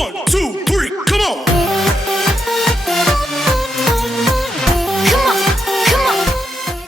One, two, three, come on. Come on, come on.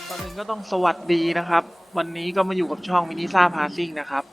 ตอนหนึ่งก็ต้องสวัสดีนะครับ วันนี้ก็มาอยู่กับช่องมินิซ่าพาซิ่งนะครับ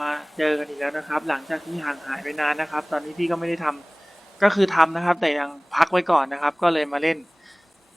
มาเจอกันอีกแล้วนะครับ หลังจากที่ห่างหายไปนานนะครับ ตอนนี้พี่ก็ไม่ได้ทำก็คือทำนะครับ แต่ยังพักไว้ก่อนนะครับ ก็เลยมาเล่น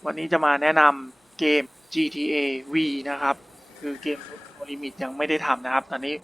วันนี้จะมาแนะนำเกม GTA V นะครับ คือเกมโอลิมิตยังไม่ได้ทำนะครับ ตอนนี้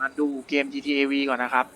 มาดูเกม GTA V ก่อนนะครับ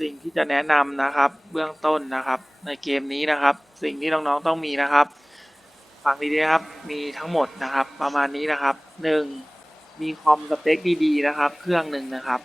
สิ่งที่จะแนะนำนะครับ เบื้องต้นนะครับ ในเกมนี้นะครับ สิ่งที่น้องๆต้องมีนะครับ ฟังดีๆนะครับ มีทั้งหมดนะครับ ประมาณนี้นะครับหนึ่งมีคอมสเปคดีๆนะครับ เครื่องหนึ่งนะครับ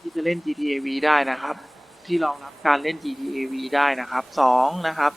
ที่จะเล่น GTA V ได้นะครับ ที่รองรับการเล่น GTA V ได้นะครับสองนะครับ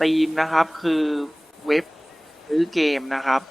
ธีมนะครับคือเว็บหรือเกมนะครับ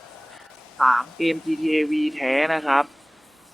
สามเกม GTA V แท้นะครับ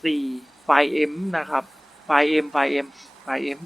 สี่ไฟล์ M นะครับ ไฟล์ M ไฟล์ M ไฟล์ M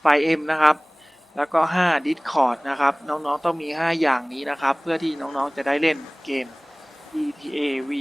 ไฟล์ M นะครับ แล้วก็ 5 Discord นะครับ น้องๆ ต้องมี 5 อย่างนี้นะครับ เพื่อที่น้องๆ จะได้เล่นเกม GTA V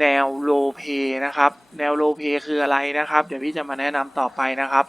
แนวโลเพนะครับ แนวโลเพคืออะไรนะครับ เดี๋ยวพี่จะมาแนะนำต่อไปนะครับ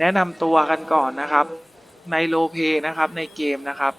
แนะนำตัวกันก่อนนะครับ ในโลเพนะครับ ในเกมนะครับ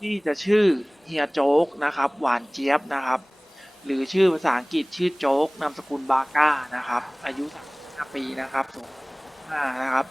ที่จะชื่อเฮียโจ๊กนะครับ หวานเจี๊ยบนะครับ หรือชื่อภาษาอังกฤษชื่อโจ๊กนามสกุลบาก้านะครับ อายุ35ปีนะครับสูง5นะครับ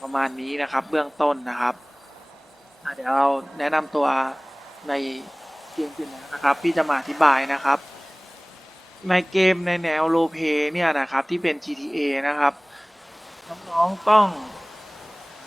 ประมาณนี้นะครับเบื้องต้นนะครับเดี๋ยวเราแนะนำตัวในเกมกันนะครับ พี่จะมาอธิบายนะครับ ในเกมในแนวโลเพเนี่ยนะครับที่เป็น GTA นะครับน้องๆต้อง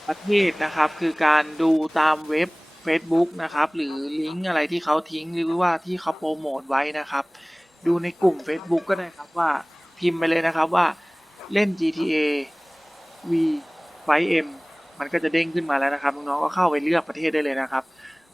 ประเทศนะครับ คือการดูตามเว็บ Facebook นะครับ หรือลิงก์อะไรที่เขาทิ้งหรือว่าที่เขาโปรโมทไว้นะครับ ดูในกลุ่ม Facebook ก็ได้ครับว่าพิมพ์ไปเลยนะครับว่าเล่น GTA V ไฟเอ็มมันก็จะเด้งขึ้นมาแล้วนะครับน้องๆก็เข้าไปเลือกประเทศได้เลยนะครับ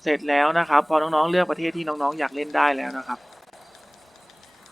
เสร็จแล้วนะครับพอน้องๆเลือกประเทศที่น้องๆอยากเล่นได้แล้วนะครับ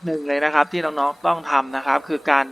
หนึ่งเลยนะครับที่น้องๆต้องทำนะครับ คือการ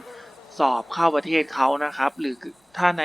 สอบเข้าประเทศเขานะครับ หรือถ้าใน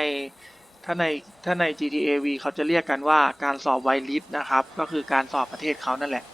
ถ้าในถ้าใน GTA V เขาจะเรียกกันว่าการสอบไวลิสนะครับ ก็คือการสอบประเทศเขานั่นแหละ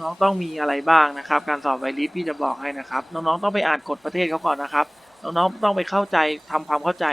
น้องต้องมีอะไรบ้างนะครับ การสอบไวลิสพี่จะบอกให้นะครับ น้องๆต้องไปอ่านกฎประเทศเขาก่อนนะครับ น้องๆต้องไปเข้าใจทำความเข้าใจ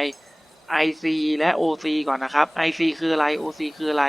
IC และ OC ก่อนนะครับ IC คืออะไร OC คืออะไร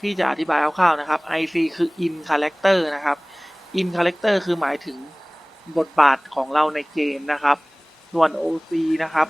พี่จะอธิบายคร่าวๆนะครับ IC คือ in character นะครับ in character คือหมายถึงบทบาทของเราในเกมนะครับ ส่วน OC นะครับ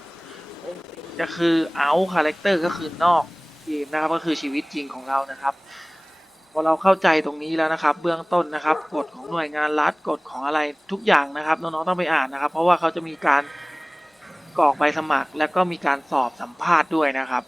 OC จะคือ out character ก็คือนอกเกมนะครับ ก็คือชีวิตจริงของเรานะครับพอเราเข้าใจตรงนี้แล้วนะครับ เบื้องต้นนะครับกฎของหน่วยงานรัฐกฎของอะไรทุกอย่างนะครับน้องๆต้องไปอ่านนะครับ เพราะว่าเขาจะมีการกรอกใบสมัคร แล้วก็มีการสอบสัมภาษณ์ด้วยนะครับ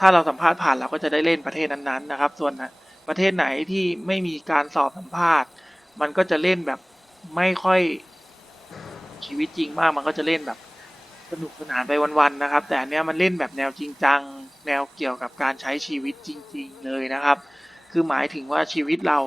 ถ้าเราสัมภาษณ์ผ่านเราก็จะได้เล่นประเทศนั้นๆนะครับ ส่วนประเทศไหนที่ไม่มีการสอบสัมภาษณ์ มันก็จะเล่นแบบไม่ค่อยชีวิตจริงมากมันก็จะเล่นแบบ สนุกสนานไปวันๆนะครับ แต่อันเนี้ยมันเล่นแบบแนวจริงจัง แนวเกี่ยวกับการใช้ชีวิตจริง ๆ เลยนะครับ คือหมายถึงว่าชีวิตเรา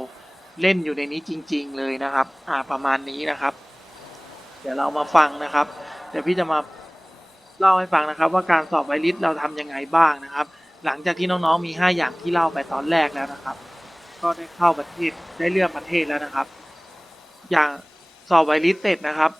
เล่นอยู่ในนี้จริง ๆ เลยนะครับ อ่าประมาณนี้นะครับ เดี๋ยวเรามาฟังนะครับ เดี๋ยวพี่จะมาเล่าให้ฟังนะครับ ว่าการสอบไวริสเราทำยังไงบ้างนะครับ หลังจากที่น้องๆมี 5 อย่างที่เล่าไปตอนแรกแล้วนะครับ ก็ได้เข้าประเทศได้เลือกประเทศแล้วนะครับ อย่างสอบไวริสเสร็จนะครับ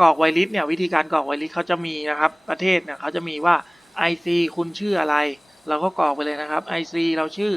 กรอกไวริสเนี่ยวิธีการกรอกไวริสเขาจะมีนะครับ ประเทศเนี่ยเขาจะมีว่า IC คุณชื่ออะไร เราก็กรอกไปเลยนะครับ IC เราชื่อ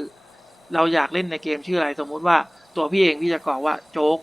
เราอยากเล่นในเกมชื่ออะไร สมมุติว่าตัวพี่เองพี่จะกรอกว่าโจ๊ก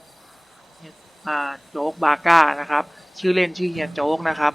อ่าโจ๊กบาก้านะครับ ชื่อเล่นชื่อเฮียโจ๊กนะครับ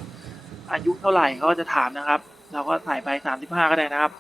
อายุเท่าไหร่เขาก็จะถามนะครับ เราก็ใส่ไปสามสิบห้าก็ได้นะครับ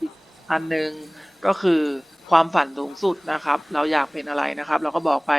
อีกอันหนึ่งก็คือความฝันสูงสุดนะครับ เราอยากเป็นอะไรนะครับ เราก็บอกไป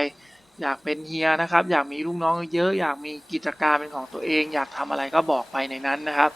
อยากเป็นเฮียนะครับ อยากมีลูกน้องเยอะ อยากมีกิจการเป็นของตัวเอง อยากทำอะไรก็บอกไปในนั้นนะครับ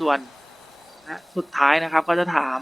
ส่วนสุดท้ายนะครับก็จะถาม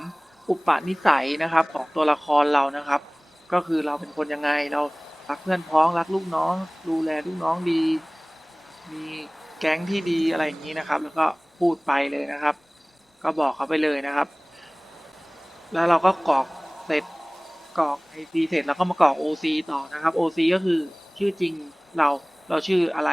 อุปนิสัยนะครับของตัวละครเรานะครับ ก็คือเราเป็นคนยังไงเรารักเพื่อนพ้องรักลูกน้อง ดูแลลูกน้องดี มีแก๊งที่ดีอะไรอย่างนี้นะครับ แล้วก็พูดไปเลยนะครับ ก็บอกเขาไปเลยนะครับ แล้วเราก็กรอกเสร็จ กรอก IP เสร็จแล้วก็มากรอก OC ต่อนะครับ OC ก็คือชื่อจริงเราเราชื่ออะไร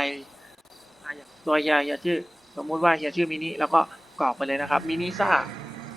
อย่างตัวเฮียเฮียชื่อ สมมุติว่าเฮียชื่อมินิแล้วก็กรอกไปเลยนะครับมินิซ่า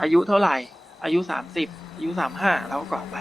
อายุเท่าไหร่ อายุ 30 อายุ 35 แล้วก็กรอกไป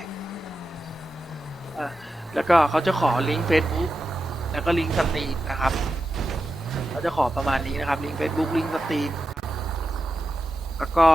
อะแล้วก็เขาจะขอลิงก์ Facebook แล้วก็ลิงก์สตรีมนะครับเขาจะขอประมาณนี้นะครับลิงก์ Facebook ลิงก์สตรีมแล้วก็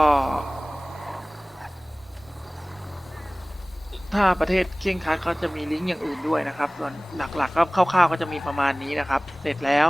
ถ้าประเทศเคร่งครัดเขาจะมีลิงก์อย่างอื่นด้วยนะครับส่วนหลักๆ ก็คร่าวๆก็จะมีประมาณนี้นะครับ เสร็จแล้ว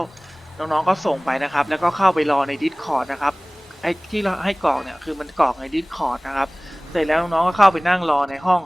น้องๆก็ส่งไปนะครับ แล้วก็เข้าไปรอใน Discord นะครับไอ้ที่เราให้กรอกเนี่ยคือมันกรอกใน Discord นะครับ เสร็จแล้วน้องๆก็เข้าไปนั่งรอในห้อง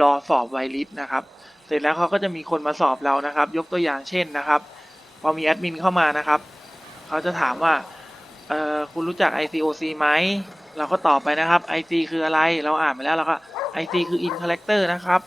รอสอบไวลิสนะครับ เสร็จแล้วเขาก็จะมีคนมาสอบเรานะครับ ยกตัวอย่างเช่นนะครับ พอมีแอดมินเข้ามานะครับเขาจะถามว่าเออคุณรู้จัก ICOC ไหมเราก็ตอบไปนะครับ IC คืออะไรเราอ่านไปแล้วเราก็ IC คือ in character นะครับ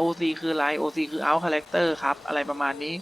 OC คืออะไร OC คือ out character ครับ อะไรประมาณนี้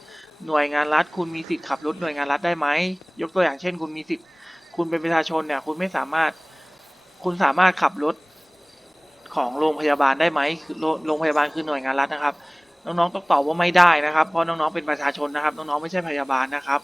หน่วยงานรัฐคุณมีสิทธิ์ขับรถหน่วยงานรัฐได้ไหม ยกตัวอย่างเช่น คุณมีสิทธิ์ คุณเป็นประชาชนเนี่ย คุณไม่สามารถ คุณสามารถขับรถของโรงพยาบาลได้ไหมคือโรงพยาบาลคือหน่วยงานรัฐนะครับ น้องๆต้องตอบว่าไม่ได้นะครับ เพราะน้องๆเป็นประชาชนนะครับ น้องๆไม่ใช่พยาบาลนะครับ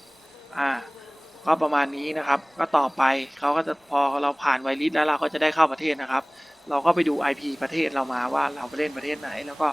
อ่า ก็ประมาณนี้นะครับ ก็ต่อไปเขาก็จะพอเราผ่านไวริสแล้วเราก็จะได้เข้าประเทศนะครับ เราก็ไปดู IP ประเทศเรามาว่าเราไปเล่นประเทศไหน แล้วก็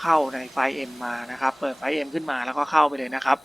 เข้าในไฟล์ M มานะครับ เปิดไฟล์ M ขึ้นมาแล้วก็เข้าไปเลยนะครับ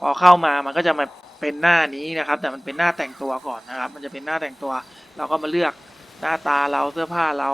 พอเข้ามามันก็จะมาเป็นหน้านี้นะครับ แต่มันเป็นหน้าแต่งตัวก่อนนะครับ มันจะเป็นหน้าแต่งตัว เราก็มาเลือกหน้าตาเราเสื้อผ้าเรา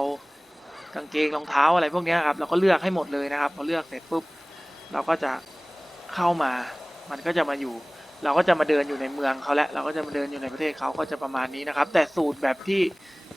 กางเกงรองเท้าอะไรพวกนี้ครับเราก็เลือกให้หมดเลยนะครับพอเลือกเสร็จปุ๊บเราก็จะเข้ามา มันก็จะมาอยู่ เราก็จะมาเดินอยู่ในเมืองเขาแล้วเราก็จะมาเดินอยู่ในประเทศเขาก็จะประมาณนี้นะครับ แต่สูตรแบบที่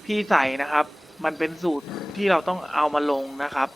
พี่ใส่นะครับ มันเป็นสูตรที่เราต้องเอามาลงนะครับ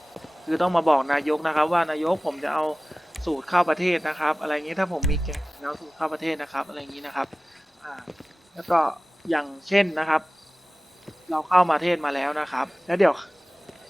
คือต้องมาบอกนายกนะครับ ว่านายกผมจะเอาสูตรเข้าประเทศนะครับ อะไรอย่างนี้ถ้าผมมีแกงแล้วสูตรเข้าประเทศนะครับ อะไรอย่างนี้นะครับอ่าแล้วก็อย่างเช่นนะครับ เราเข้ามาเทศมาแล้วนะครับ แล้วเดี๋ยว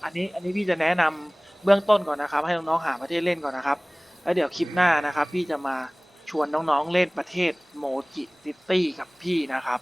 อันนี้อันนี้พี่จะแนะนำเบื้องต้นก่อนนะครับ ให้น้องๆหาประเทศเล่นก่อนนะครับ แล้วเดี๋ยวคลิปหน้านะครับ พี่จะมา ชวนน้องๆเล่นประเทศโมจิซิตี้กับพี่นะครับ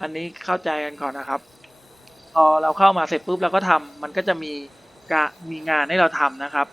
อันนี้เข้าใจกันก่อนนะครับ พอเราเข้ามาเสร็จปุ๊บเราก็ทำมันก็จะมีกะมีงานให้เราทำนะครับ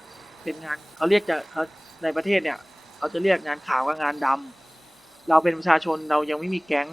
เป็นงานเขาเรียกจะเขาในประเทศเนี่ยเขาจะเรียกงานขาวกับงานดำเราเป็นประชาชนเรายังไม่มีแก๊ง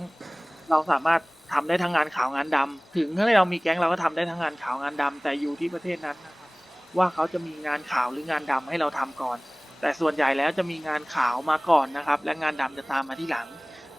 เราสามารถทำได้ทั้งงานขาวงานดำถึงถ้าเรามีแก๊งเราก็ทำได้ทั้งงานขาวงานดำแต่อยู่ที่ประเทศนั้นนะครับว่าเขาจะมีงานขาวหรืองานดำให้เราทำก่อน แต่ส่วนใหญ่แล้วจะมีงานขาวมาก่อนนะครับ และงานดำจะตามมาที่หลัง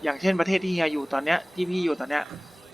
อย่างเช่นประเทศที่เฮียอยู่ตอนเนี้ยที่พี่อยู่ตอนเนี้ย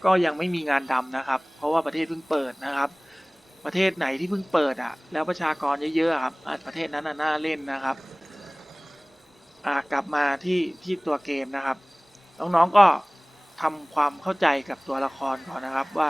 ก็ยังไม่มีงานดำนะครับ เพราะว่าประเทศเพิ่งเปิดนะครับ ประเทศไหนที่เพิ่งเปิดอะ แล้วประชากรเยอะๆครับประเทศนั้นน่าเล่นนะครับอ่ากลับมาที่ที่ตัวเกมนะครับ น้องๆก็ทำความเข้าใจกับตัวละครก่อนนะครับว่า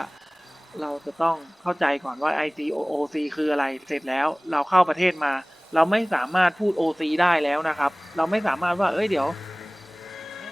เราจะต้องเข้าใจก่อนว่า ICOC คืออะไรเสร็จแล้วเราเข้าประเทศมา เราไม่สามารถพูด OC ได้แล้วนะครับ เราไม่สามารถว่าเอ้ยเดี๋ยว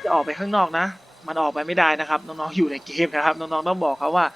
จะออกไปข้างนอกนะ มันออกไปไม่ได้นะครับ น้องๆอยู่ในเกมนะครับ น้องๆต้องบอกเขาว่า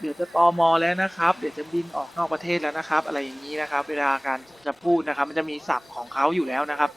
เดี๋ยวจะตอมอแล้วนะครับ เดี๋ยวจะบินออกนอกประเทศแล้วนะครับ อะไรอย่างนี้นะครับ เวลาการจะพูดนะครับ มันจะมีศัพท์ของเขาอยู่แล้วนะครับ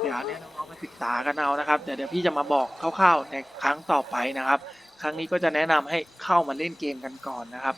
เดี๋ยวเนี่ยน้องๆไปศึกษากันเอานะครับเดี๋ยวเดี๋ยวพี่จะมาบอกคร่าวๆในครั้งต่อไปนะครับ ครั้งนี้ก็จะแนะนำให้เข้ามาเล่นเกมกันก่อนนะครับ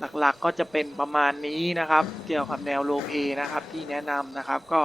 หลักๆก็จะเป็นประมาณนี้นะครับ เกี่ยวกับแนวโลเพนะครับที่แนะนำนะครับก็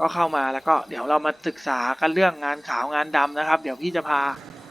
ก็เข้ามาแล้วก็เดี๋ยวเรามาศึกษากันเรื่องงานขาวงานดำนะครับ เดี๋ยวพี่จะพา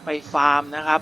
ไปฟาร์มนะครับ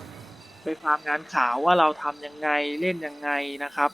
ไปฟาร์มงานขาวว่าเราทำยังไงเล่นยังไงนะครับ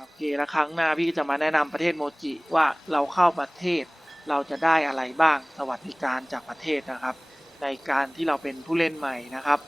โอเคแล้วครั้งหน้าพี่จะมาแนะนำประเทศโมจิว่าเราเข้าประเทศเราจะได้อะไรบ้าง สวัสดิการจากประเทศนะครับ ในการที่เราเป็นผู้เล่นใหม่นะครับ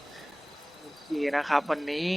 โอเคนะครับ วันนี้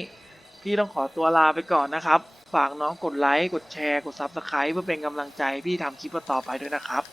พี่ต้องขอตัวลาไปก่อนนะครับ ฝากน้องกดไลค์ กดแชร์ กด Subscribe เพื่อเป็นกำลังใจพี่ทำคลิปต่อไปด้วยนะครับ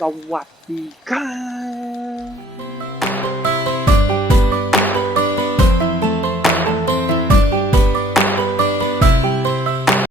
สวัสดีครับ